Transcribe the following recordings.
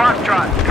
Foxtrot.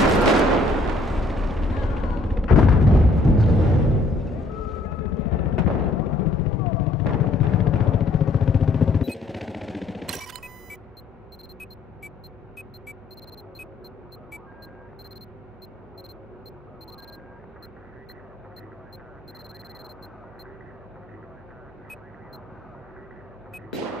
you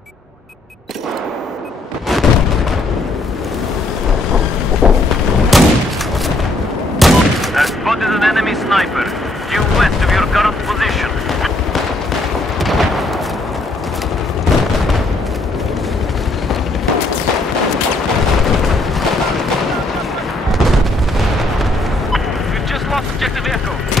Go.